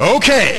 Okay.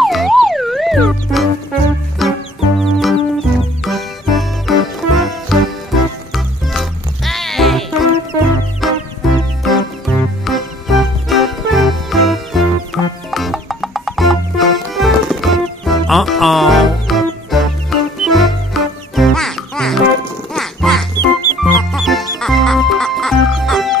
Oh,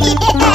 Hey!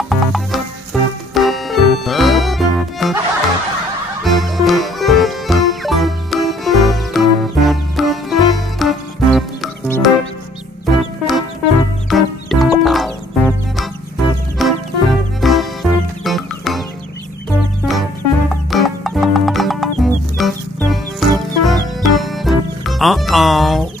Uh oh.